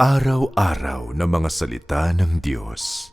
Araw-araw na mga salita ng Diyos.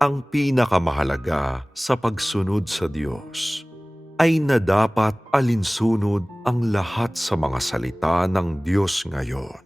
ang pinakamahalaga sa pagsunod sa Diyos ay na dapat alinsunod ang lahat sa mga salita ng Diyos ngayon.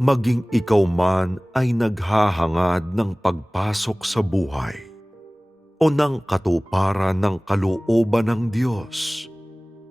Maging ikaw man ay naghahangad ng pagpasok sa buhay o ng katuparan ng kalooban ng Diyos,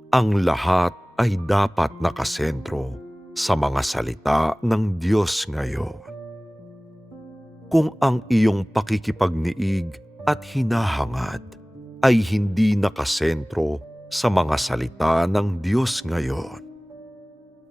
ang lahat ay dapat nakasentro sa mga salita ng Diyos ngayon kung ang iyong pakikipagniig at hinahangad ay hindi nakasentro sa mga salita ng Diyos ngayon.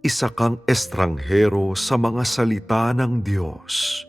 Isa kang estranghero sa mga salita ng Diyos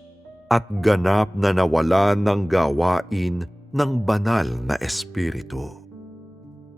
at ganap na nawala ng gawain ng banal na Espiritu.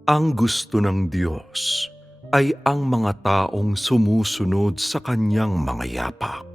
Ang gusto ng Diyos ay ang mga taong sumusunod sa kanyang mga yapak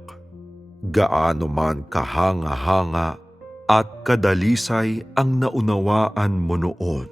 gaano man kahanga-hanga at kadalisay ang naunawaan mo noon.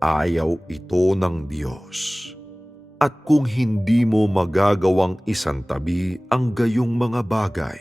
Ayaw ito ng Diyos. At kung hindi mo magagawang isantabi ang gayong mga bagay,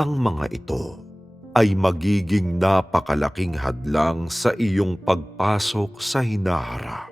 ang mga ito ay magiging napakalaking hadlang sa iyong pagpasok sa hinaharap.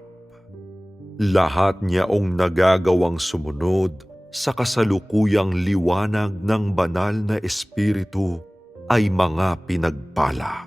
Lahat niyaong nagagawang sumunod sa kasalukuyang liwanag ng banal na espiritu ay mga pinagpala.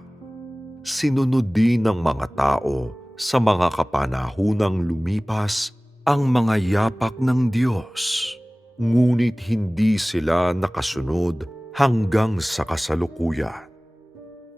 Sinunod din ng mga tao sa mga kapanahunang lumipas ang mga yapak ng Diyos, ngunit hindi sila nakasunod hanggang sa kasalukuyan.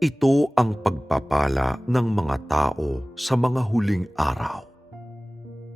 Ito ang pagpapala ng mga tao sa mga huling araw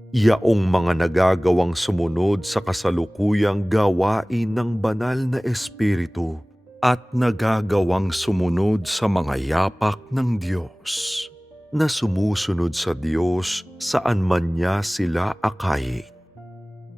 Yaong mga nagagawang sumunod sa kasalukuyang gawain ng banal na Espiritu at nagagawang sumunod sa mga yapak ng Diyos na sumusunod sa Diyos saan man niya sila akayin.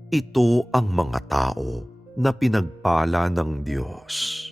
Ito ang mga tao na pinagpala ng Diyos.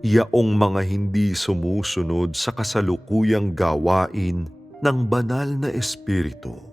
Yaong mga hindi sumusunod sa kasalukuyang gawain ng banal na Espiritu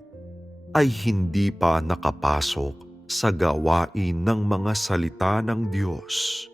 ay hindi pa nakapasok sa gawain ng mga salita ng Diyos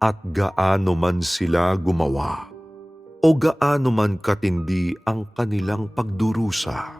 at gaano man sila gumawa o gaano man katindi ang kanilang pagdurusa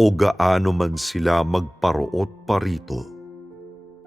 o gaano man sila magparoot parito.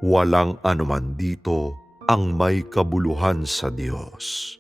Walang anuman dito ang may kabuluhan sa Diyos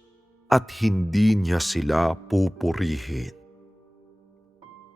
at hindi niya sila pupurihin.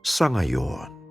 Sa ngayon,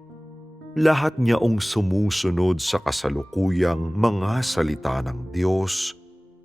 lahat niyaong sumusunod sa kasalukuyang mga salita ng Diyos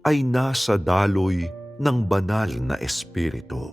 ay nasa daloy ng banal na Espiritu.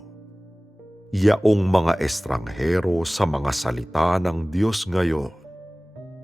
Yaong mga estranghero sa mga salita ng Diyos ngayon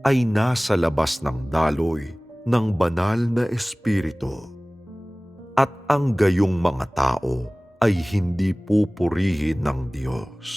ay nasa labas ng daloy ng banal na Espiritu. At ang gayong mga tao ay hindi pupurihin ng Diyos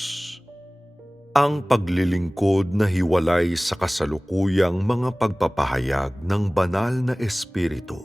ang paglilingkod na hiwalay sa kasalukuyang mga pagpapahayag ng banal na espiritu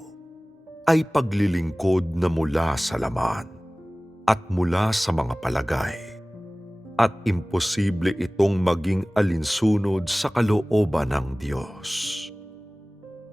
ay paglilingkod na mula sa laman at mula sa mga palagay at imposible itong maging alinsunod sa kalooban ng Diyos.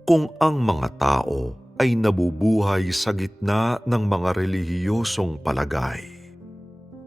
Kung ang mga tao ay nabubuhay sa gitna ng mga relihiyosong palagay,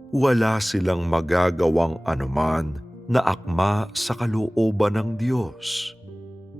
wala silang magagawang anuman na akma sa kalooban ng Diyos.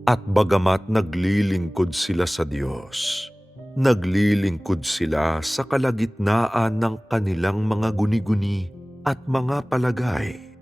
At bagamat naglilingkod sila sa Diyos, naglilingkod sila sa kalagitnaan ng kanilang mga guni-guni at mga palagay,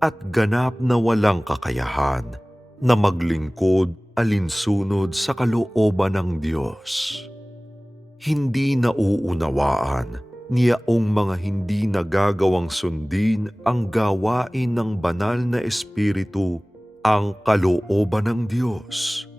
at ganap na walang kakayahan na maglingkod alinsunod sa kalooban ng Diyos. Hindi nauunawaan niyaong mga hindi nagagawang sundin ang gawain ng banal na Espiritu ang kalooban ng Diyos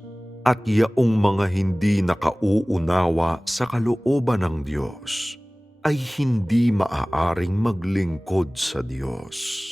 at yaong mga hindi nakauunawa sa kalooban ng Diyos ay hindi maaaring maglingkod sa Diyos.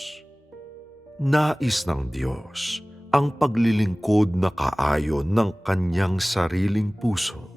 Nais ng Diyos ang paglilingkod na kaayon ng kanyang sariling puso.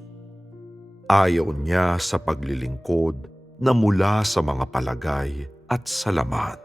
Ayaw niya sa paglilingkod na mula sa mga palagay at salamat.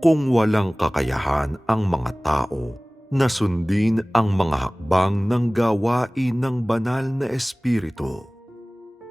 Kung walang kakayahan ang mga tao na sundin ang mga hakbang ng gawain ng banal na espiritu.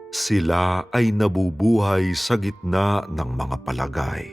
Sila ay nabubuhay sa gitna ng mga palagay.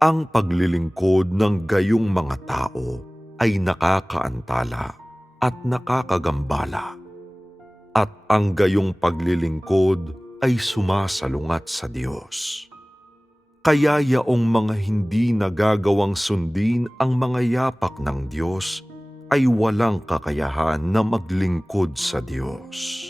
Ang paglilingkod ng gayong mga tao ay nakakaantala at nakakagambala. At ang gayong paglilingkod ay sumasalungat sa Diyos. Kaya yaong mga hindi nagagawang sundin ang mga yapak ng Diyos ay walang kakayahan na maglingkod sa Diyos.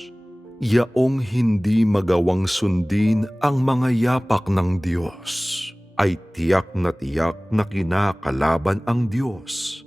Yaong hindi magawang sundin ang mga yapak ng Diyos ay tiyak na tiyak na kinakalaban ang Diyos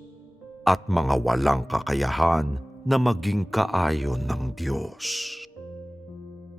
at mga walang kakayahan na maging kaayon ng Diyos.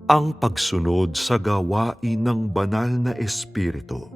Ang pagsunod sa gawain ng banal na espiritu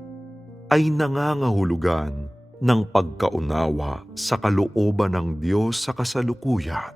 ay nangangahulugan ng pagkaunawa sa kalooban ng Diyos sa kasalukuyan.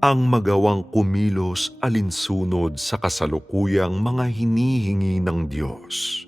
Ang magawang kumilos alinsunod sa kasalukuyang mga hinihingi ng Diyos.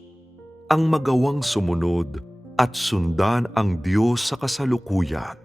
Ang magawang sumunod at sundan ang Diyos sa kasalukuyan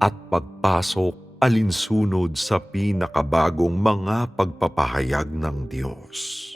at pagpasok alinsunod sa pinakabagong mga pagpapahayag ng Diyos.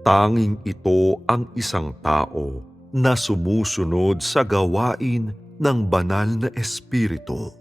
Tanging ito ang isang tao na sumusunod sa gawain ng banal na espiritu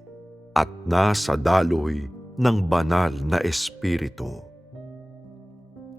at nasa daloy ng banal na espiritu.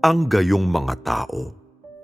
Ang gayong mga tao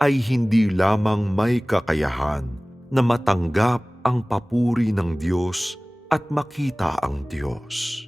ay hindi lamang may kakayahan na matanggap ang papuri ng Diyos at makita ang Diyos.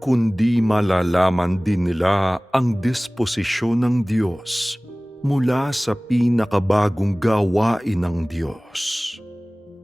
Kundi malalaman din nila ang disposisyon ng Diyos mula sa pinakabagong gawain ng Diyos.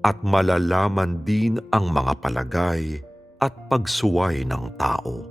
At malalaman din ang mga palagay at pagsuway ng tao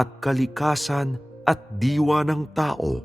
at kalikasan at diwa ng tao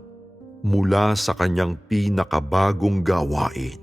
mula sa kanyang pinakabagong gawain.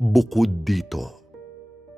Bukod dito,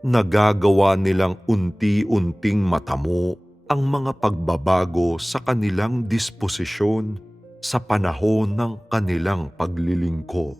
nagagawa nilang unti-unting matamo ang mga pagbabago sa kanilang disposisyon sa panahon ng kanilang paglilingkod.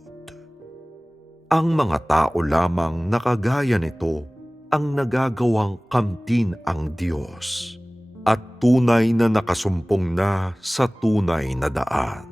Ang mga tao lamang na kagaya nito ang nagagawang kamtin ang Diyos at tunay na nakasumpong na sa tunay na daan.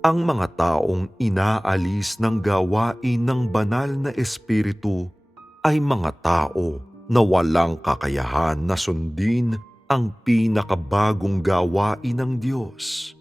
Ang mga taong inaalis ng gawain ng banal na espiritu ay mga tao na walang kakayahan na sundin ang pinakabagong gawain ng Diyos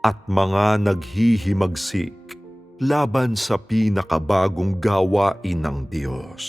at mga naghihimagsik laban sa pinakabagong gawain ng Diyos.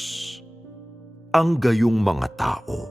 Ang gayong mga tao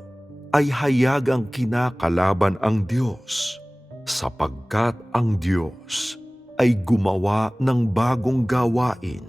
ay hayagang kinakalaban ang Diyos sapagkat ang Diyos ay gumawa ng bagong gawain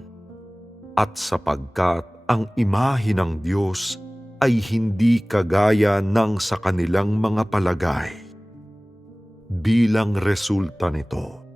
at sapagkat ang imahe ng Diyos ay hindi kagaya ng sa kanilang mga palagay. Bilang resulta nito,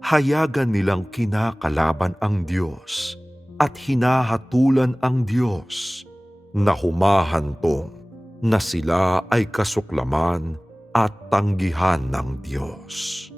hayagan nilang kinakalaban ang Diyos at hinahatulan ang Diyos na humahantong na sila ay kasuklaman at tanggihan ng Diyos.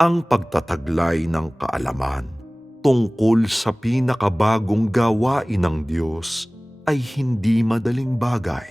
Ang pagtataglay ng kaalaman tungkol sa pinakabagong gawain ng Diyos ay hindi madaling bagay.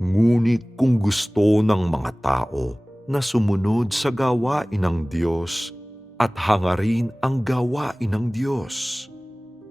Ngunit kung gusto ng mga tao na sumunod sa gawain ng Diyos at hangarin ang gawain ng Diyos,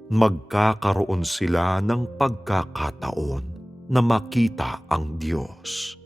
magkakaroon sila ng pagkakataon na makita ang Diyos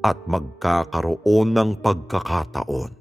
at magkakaroon ng pagkakataon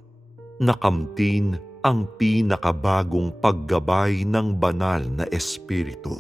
na kamtin ang pinakabagong paggabay ng banal na espiritu.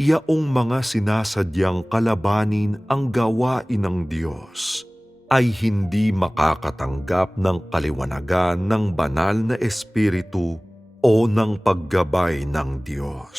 Yaong mga sinasadyang kalabanin ang gawain ng Diyos ay hindi makakatanggap ng kaliwanagan ng banal na espiritu o ng paggabay ng Diyos.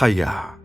Kaya,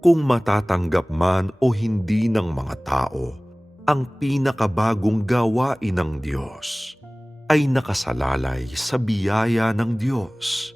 kung matatanggap man o hindi ng mga tao ang pinakabagong gawain ng Diyos, ay nakasalalay sa biyaya ng Diyos.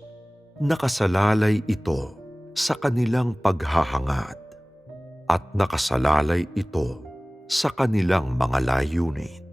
Nakasalalay ito sa kanilang paghahangad at nakasalalay ito sa kanilang mga layunin.